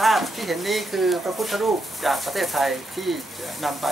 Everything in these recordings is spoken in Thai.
ภาพที่เห็นนี้คือพระพุทธรูปจากประเทศไทยที่จะนำไป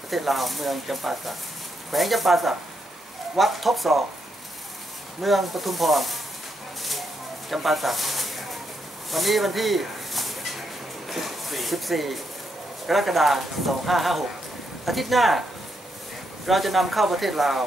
ประเทศลาวเมืองจำปาสักแขวงจำปาสักวัดทบศอก เมืองปทุมพรจำปาสักวันนี้วันที่ 14 กรกฎาคม 2556 อาทิตย์หน้าเราจะนำเข้าประเทศลาว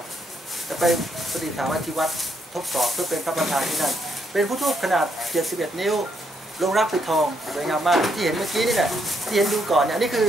จะไปประดิษฐานไว้ที่วัดทบศอกเพื่อเป็นพระประธานที่นั่น เป็นพุทธรูปขนาด 71 นิ้ว ลงรักปิดทองสวยงามมากที่เห็นเมื่อกี้นี่แหละที่เห็นดูก่อนเนี่ยนี่คือ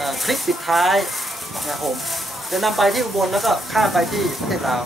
อคลิปปิดท้ายนะผมจะนำไปที่อุบลแล้วก็ข้ามไปที่ประเทศลาว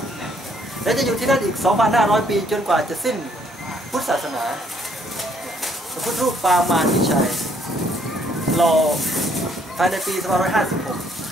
และจะอยู่ที่นั่นอีก 2,500 ปีจนกว่าจะสิ้นพุทธศาสนาพระพุทธรูปปางมารวิชัยรอภายในปี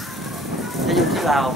2556 จะอยู่ที่ลาว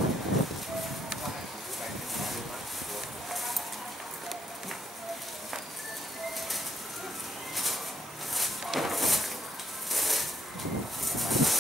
すいません。